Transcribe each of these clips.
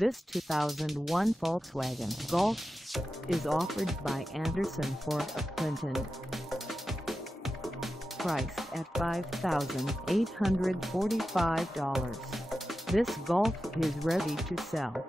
This 2001 Volkswagen Golf is offered by Anderson Ford of Clinton. Price at $5,845. This Golf is ready to sell.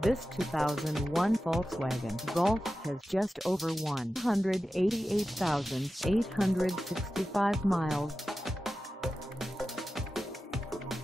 This 2001 Volkswagen Golf has just over 188,865 miles.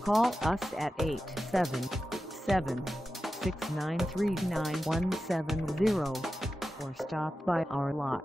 Call us at 877-693-9170 or stop by our lot.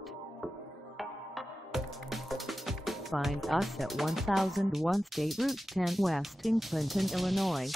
Find us at 1001 State Route 10 West in Clinton, Illinois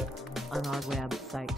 on our website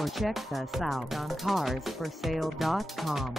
or check us out on carsforsale.com.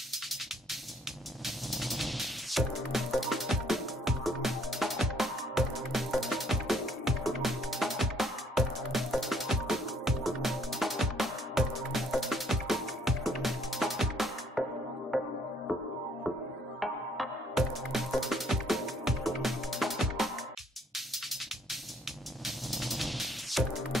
Thank